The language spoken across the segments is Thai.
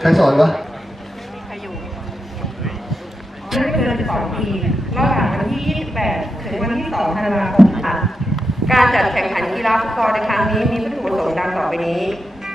ใครสอนวะไม่เกิน2ทีระหว่างวันที่ 28 ถึงวันที่ 2 ธันวาคมค่ะ การจัดแข่งขันกีฬาฟุตซอลในครั้งนี้มีวัตถุประสงค์ดังต่อไปนี้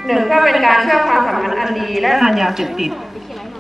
หนึ่งเพื่อเป็นการเชื่อมความสัมพันธ์อันดีและทานยาเสพติด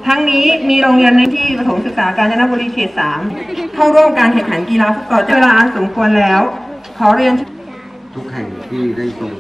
ทั้งนี้มีโรงเรียนในที่ประถมศึกษากาญจนบุรีเขต 3 เข้าร่วมการแข่งขันกีฬาฟุตซอลเวลาอันสมควรแล้ว ขอเรียนทุกแห่งที่ได้ส่ง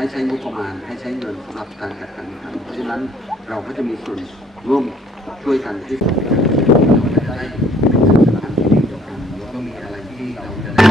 ให้ใช้งบประมาณ ให้ใช้เงินสำหรับการจัดการแข่งขันเพราะฉะนั้นเราก็จะมีส่วนร่วมช่วยกันที่จะได้เป็นสื่อสารที่ดีต่อกันแล้วก็มีอะไรที่เราจะได้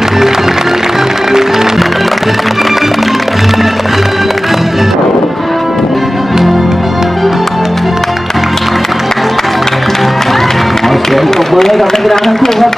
ขอเสียงปรบมือให้กับนักกีฬาทั้งคู่ครับ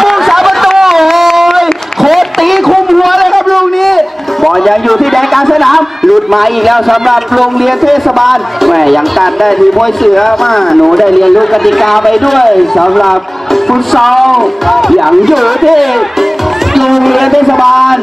ผู้สาประตูโอ้ยโคตรตีคุมหัวเลยครับลูกนี้บ อลยังอยู่ที่แดนกลางสนาม หลุดมาอีกแล้วสำหรับโรงเรียนเทศบาลแม่ยังตัดได้ทีมวยเสือมาหนูได้เรียนรู้กติกาไปด้วยสำหรับฟุตซอลยังอยู่ที่โรงเรียนเทศบาล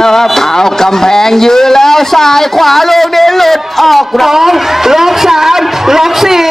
นะครับเอากำแพงยืนแล้วซ้ายขวาลูกนี้หลุดออกร้องล็อกสามล็อกสี่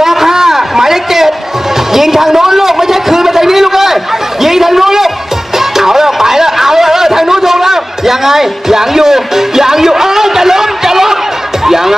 ล็อกห้าหมายเลขเจ็ดยิงทางโน้น ยังไงยังอยู่ยังอยู่เออจะล้มจะล้มยังไง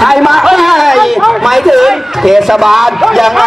ใครมาเอ้ยหมายถึงเทศบาลยังไง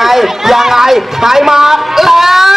ยังไงใครมาแล้ว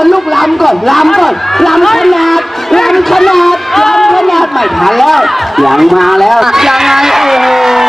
อนลูกลำก่อนลำก่อนลำขนาดลำขนาดลำขนาดไม่ทันแล้วยังมาแล้วยังไงโอ้